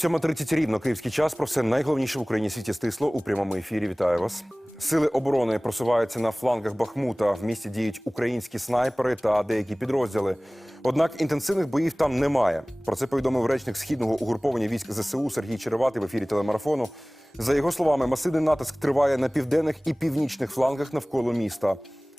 Сьома 30 рівно київський час. Про все найголовніше в Україні світі стисло у прямому ефірі. Вітаю вас. Сили оборони просуваються на флангах Бахмута. В місті діють українські снайпери та деякі підрозділи. Однак інтенсивних боїв там немає. Про це повідомив речник східного угруповання військ ЗСУ Сергій Череватий в ефірі телемарафону. За його словами, масивний натиск триває на південних і північних флангах навколо міста.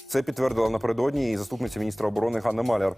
Це підтвердила напередодні і заступниця міністра оборони Ганна Маляр.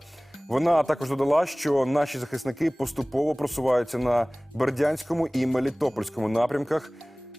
Вона також додала, що наші захисники поступово просуваються на Бердянському і Мелітопольському напрямках.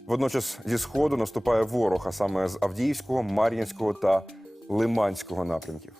Водночас зі сходу наступає ворог, а саме з Авдіївського, Мар'їнського та Лиманського напрямків.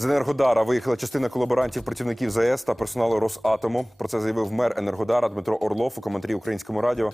З Енергодара виїхала частина колаборантів працівників ЗАЕС та персоналу Росатому. Про це заявив мер Енергодара Дмитро Орлов у коментарі українському радіо.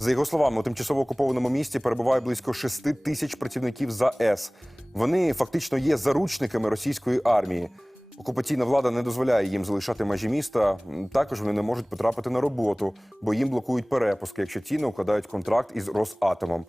За його словами, у тимчасово окупованому місті перебуває близько 6 тисяч працівників ЗАЕС. Вони фактично є заручниками російської армії. Окупаційна влада не дозволяє їм залишати межі міста. Також вони не можуть потрапити на роботу, бо їм блокують перепуски, якщо ті не укладають контракт із Росатомом.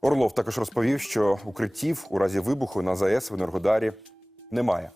Орлов також розповів, що укриттів у разі вибуху на ЗАЕС в Енергодарі немає.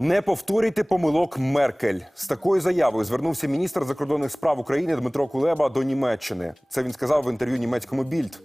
Не повторюйте помилок Меркель. З такою заявою звернувся міністр закордонних справ України Дмитро Кулеба до Німеччини. Це він сказав в інтерв'ю німецькому Більд.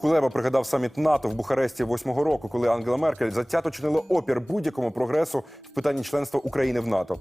Кулеба пригадав саміт НАТО в Бухаресті восьмого року, коли Ангела Меркель затято чинила опір будь-якому прогресу в питанні членства України в НАТО.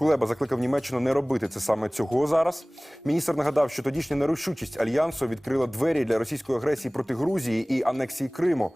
Кулеба закликав Німеччину не робити це саме цього зараз. Міністр нагадав, що тодішня нерушучість альянсу відкрила двері для російської агресії проти Грузії і анексії Криму.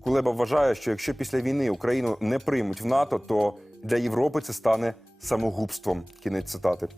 Кулеба вважає, що якщо після війни Україну не приймуть в НАТО, то для Європи це стане самогубством. Кінець цитати.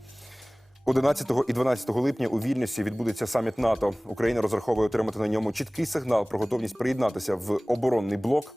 11 і 12 липня у Вільнюсі відбудеться саміт НАТО. Україна розраховує отримати на ньому чіткий сигнал про готовність приєднатися в оборонний блок.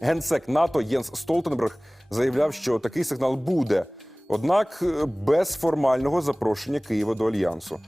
Генсек НАТО Єнс Столтенберг заявляв, що такий сигнал буде, однак е, без формального запрошення Києва до альянсу.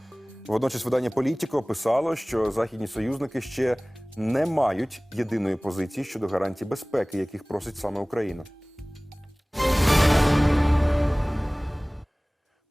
Водночас видання Політіко писало, що західні союзники ще не мають єдиної позиції щодо гарантій безпеки, яких просить саме Україна.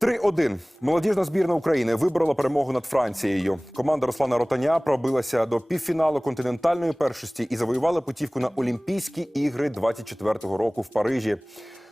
3-1. Молодіжна збірна України виборола перемогу над Францією. Команда Руслана Ротаня пробилася до півфіналу континентальної першості і завоювала путівку на Олімпійські ігри 24-го року в Парижі.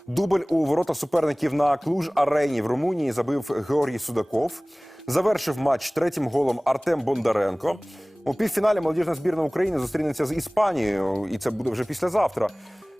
Дубль у ворота суперників на Клуж Арені в Румунії забив Георгій Судаков. Завершив матч третім голом Артем Бондаренко. У півфіналі молодіжна збірна України зустрінеться з Іспанією, і це буде вже післязавтра.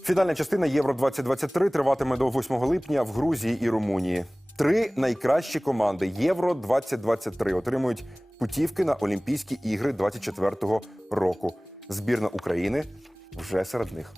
Фінальна частина Євро 2023 триватиме до 8 липня в Грузії і Румунії. Три найкращі команди Євро 2023 отримують путівки на Олімпійські ігри 24-го року. Збірна України вже серед них.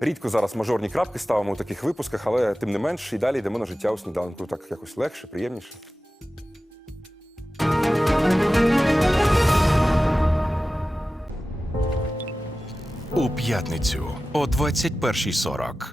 Рідко зараз мажорні крапки ставимо у таких випусках, але тим не менш і далі йдемо на життя у сніданку. Так якось легше, приємніше. У п'ятницю о 21.40.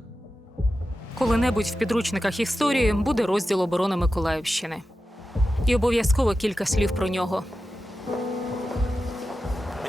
Коли-небудь в підручниках історії буде розділ оборони Миколаївщини. І обов'язково кілька слів про нього.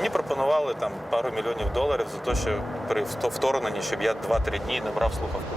Мені пропонували там пару мільйонів доларів за те, що при вторгненні, щоб я 2-3 дні не брав слухавку.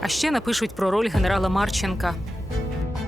А ще напишуть про роль генерала Марченка.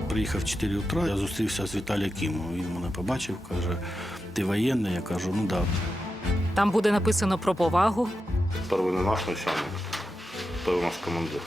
Приїхав 4 утра, я зустрівся з Віталієм Кімом. Він мене побачив, каже, ти воєнний? Я кажу, ну так. Да. Там буде написано про повагу, Перший не наш начальник, у нас командир.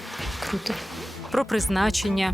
про призначення,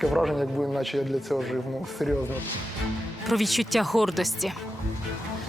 Таке враження, якби наче я для цього жив. Ну серйозно. про відчуття гордості.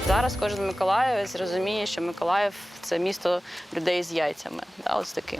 Зараз кожен миколаївець розуміє, що Миколаїв це місто людей з яйцями. Да, ось таким.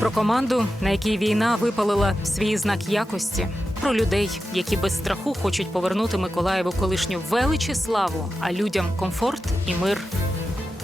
Про команду, на якій війна випалила свій знак якості, про людей, які без страху хочуть повернути Миколаєву колишню велич і славу, а людям комфорт і мир.